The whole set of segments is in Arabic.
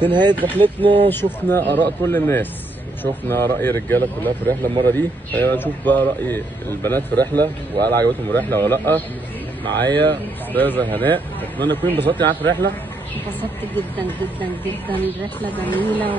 في نهاية رحلتنا شفنا آراء كل الناس. شفنا رأي الرجالة كلها في الرحلة المرة دي. خلينا نشوف بقى رأي البنات في الرحلة وهل عجبتهم الرحلة ولا لأ. معايا أستاذة هناء. أتمنى تكوني انبسطتي معايا في الرحلة. انبسطت جدا جدا جدا. رحلة جميلة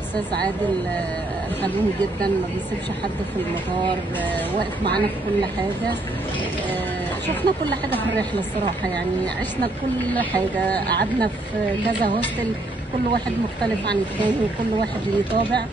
وأستاذ عادل آه، خدوم جدا. ما بيسيبش حد في المطار. واقف معانا في كل حاجة. آه، شفنا كل حاجة في الرحلة الصراحة يعني عشنا كل حاجة قعدنا في كذا هوستل كل واحد مختلف عن التاني وكل واحد ليه طابع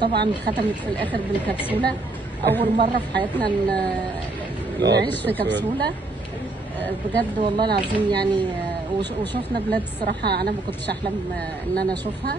طبعا ختمت في الآخر بالكبسولة. أول مرة في حياتنا نعيش في كبسولة. كبسولة بجد والله العظيم يعني آه، وش- وشفنا بلاد الصراحة أنا ما كنتش أحلم آه، إن أنا أشوفها.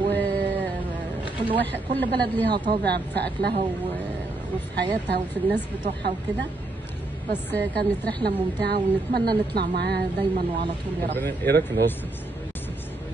وكل واحد كل بلد ليها طابع في أكلها و- حياتها وفي الناس بتوعها وكده بس آه، كانت رحلة ممتعة ونتمنى نطلع معاها دايما وعلى طول يا رب إيه رأيك في الهوستل؟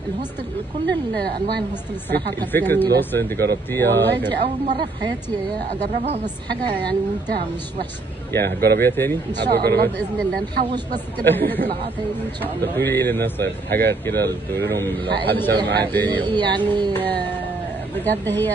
الهوستل كل أنواع الهوستل الصراحة كانت جميلة الهوستل أنت جربتيها والله دي أول مرة في حياتي أجربها بس حاجة يعني ممتعة مش وحشة يعني هتجربيها تاني؟ حابة شاء الله؟ بإذن الله نحوش بس كده ونطلع تاني إن شاء الله تقولي إيه للناس طيب؟ حاجة كده تقولي لهم لو حد سافر معايا تاني يعني آه، بجد هي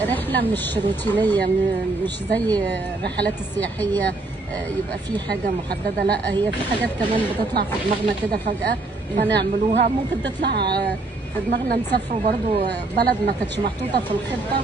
آه، رحلة مش روتينية م- مش زي الرحلات السياحية آه، يبقى في حاجة محددة لأ هي في حاجات كمان بتطلع في دماغنا كده فجأة فنعملوها. ممكن تطلع آه، في دماغنا نسافروا برضو بلد ما كانتش محطوطة في الخطة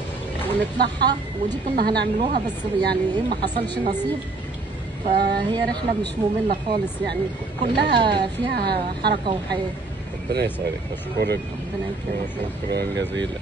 ونطلعها ودي كنا هنعملوها بس يعني إيه ما حصلش نصيب. فهي رحلة مش مملة خالص يعني كلها فيها حركة وحياة. ربنا يسعدك أشكرك. ربنا يكرمك. شكرا جزيلا.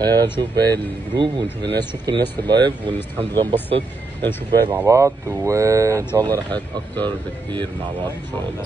خلينا نشوف باقي ال group ونشوف الناس. شفتوا الناس في ال live والناس الحمد لله انبسطت نشوف باقي مع بعض وإن شاء الله رحلات أكتر بكتير مع بعض إن شاء الله.